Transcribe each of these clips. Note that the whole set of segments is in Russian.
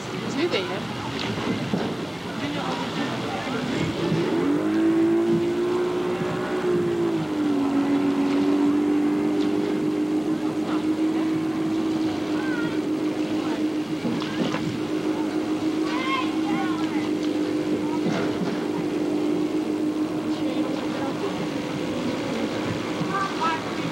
Thank you.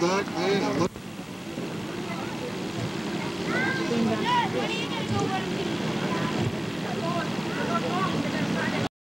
Back, man. Look.